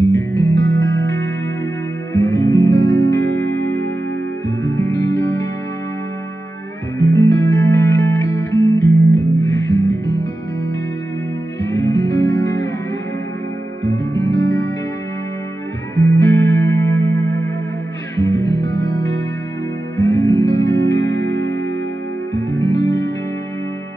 thank mm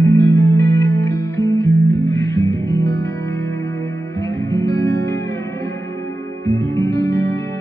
-hmm. you うん。